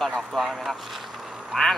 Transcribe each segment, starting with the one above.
ตอนออกตัวนะครับปัน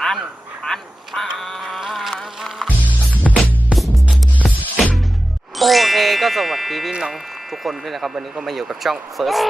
ปันปันปันโอเคก็สวัสดีพี่น้องทุกคนด้วยนะครับ วันนี้ก็มาอยู่กับช่อง First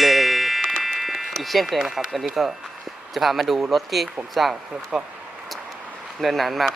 เลยอีกเช่นเคยนะครับ วันนี้ก็จะพามาดูรถที่ผมสร้างแล้วก็เนินนานมาก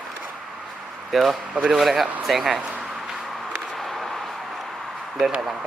เดี๋ยวเราไปดูเลยครับ แสงหาย เดินถอยหลังไป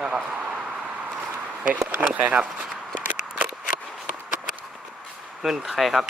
นะครับ เฮ้ยนุ่นใครครับ นุ่นใครครับ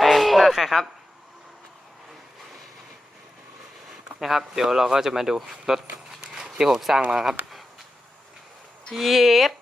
แอนหน้าใครครับ นะครับ เดี๋ยวเราก็จะมาดูรถที่ผมสร้างมาครับเย็ด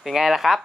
เป็นไงล่ะครับ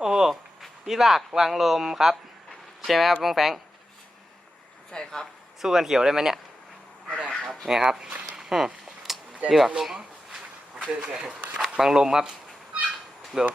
โอ้วิบากวางลมครับ ใช่ไหมครับน้องแฟรงค์ใช่ครับ สู้กันเขียวได้ไหมเนี่ย ไม่ได้ครับ เนี่ยครับ อืมจะดีกว่าล้งบางลมครับเดี๋ยว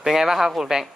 เป็นไงบ้างครับคุณแฟงค์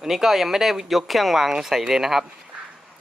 วันนี้ก็ยังไม่ได้ยกเครื่องวางใส่เลยนะครับ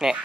เนี่ย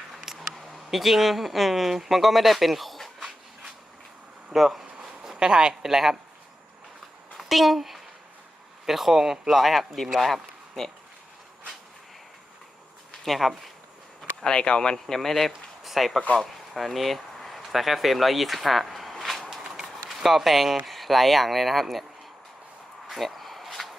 จริงๆอืมมันก็ไม่ได้เป็นเดี๋ยวแค่ทายเป็นไรครับ ติ้งเป็นโครงร้อยครับ ดิมร้อยครับเนี่ยเนี่ยครับ อะไรเก่ามันยังไม่ได้ใส่ประกอบอันนี้ ใส่แค่เฟรมร้อยยี่สิบห้าก็แปลงหลายอย่างเลยนะครับ เนี่ยเนี่ย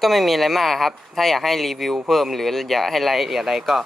ก็ไม่มีอะไรมากครับ ถ้าอยากให้รีวิวเพิ่มหรืออยากให้รายละเอียดอะไรก็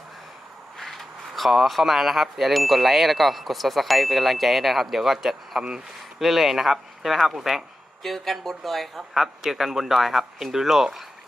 ขอเข้ามานะครับ อย่าลืมกดไลค์แล้วก็กด subscribe เป็นกำลังใจให้ด้วยนะครับ เดี๋ยวก็จะทำเรื่อยๆนะครับใช่ไหมครับคุณแฟรงค์เจอกันบนดอยครับครับ เจอกันบนดอยครับ Enduro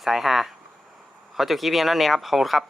สายฮาขอจบคลิปเพียงเท่านี้ครับขอบคุณครับ